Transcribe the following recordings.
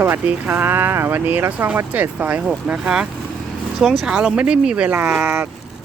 สวัสดีค่ะ วันนี้เราช่องวัดเจ็ดซอยหกนะคะ ช่วงเช้าเราไม่ได้มีเวลา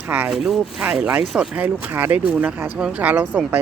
ถ่ายรูปถ่ายไลฟ์สดให้ลูกค้าได้ดูนะคะ ช่วงเช้าเราส่งไป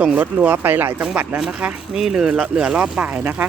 ส่งรถลัวไปหลายจังหวัดแล้วนะคะ นี่เหลือเหลือรอบบ่ายนะคะ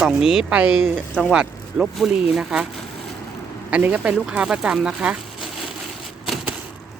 กล่องนี้ไปจังหวัดลบบุรีนะคะ อันนี้ก็เป็นลูกค้าประจำนะคะ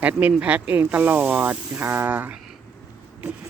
แอดมินแพ็คเองตลอดค่ะ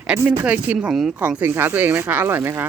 แอดมินเคยชิมของของสินค้าตัวเองไหมคะ อร่อยไหมคะ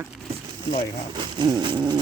อร่อยครับ อืม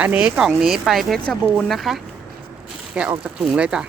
อันนี้กล่องนี้ไปเพชรบูรณ์นะคะ แกะออกจากถุงเลยจ้ะ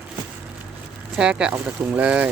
แช่แกะออกจากถุงเลย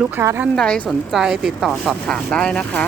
ลูกค้าท่านใดสนใจติดต่อสอบถามได้นะคะ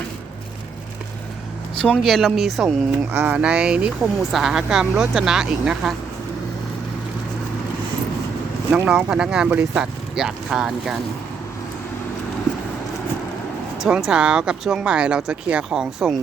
ช่วงเย็นเรามีส่งในนิคมอุตสาหกรรมโรจนะอีกนะคะ น้องๆพนักงานบริษัทอยากทานกัน ช่วงเช้ากับช่วงบ่ายเราจะเคลียร์ของส่ง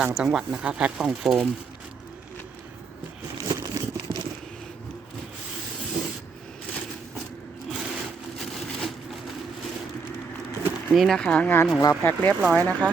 ต่างจังหวัดนะคะ แพ็คกล่องโฟม นี่นะคะ งานของเราแพ็คเรียบร้อยนะคะ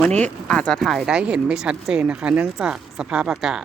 วันนี้อาจจะถ่ายได้เห็นไม่ชัดเจนนะคะ เนื่องจากสภาพอากาศ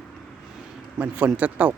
เหมือนฝนจะตก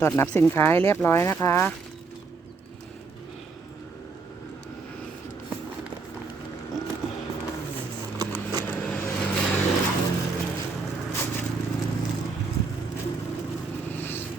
ตรวจนับสินค้าเรียบร้อยนะคะ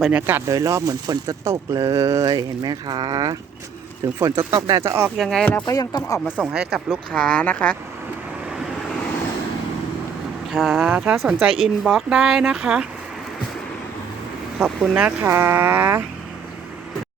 บรรยากาศโดยรอบเหมือนฝนจะตกเลยเห็นไหมคะ ถึงฝนจะตกแดดจะออกยังไงเราก็ยังต้องออกมาส่งให้กับลูกค้านะคะค่ะถ้าสนใจอินบ็อกได้นะคะ ขอบคุณนะคะ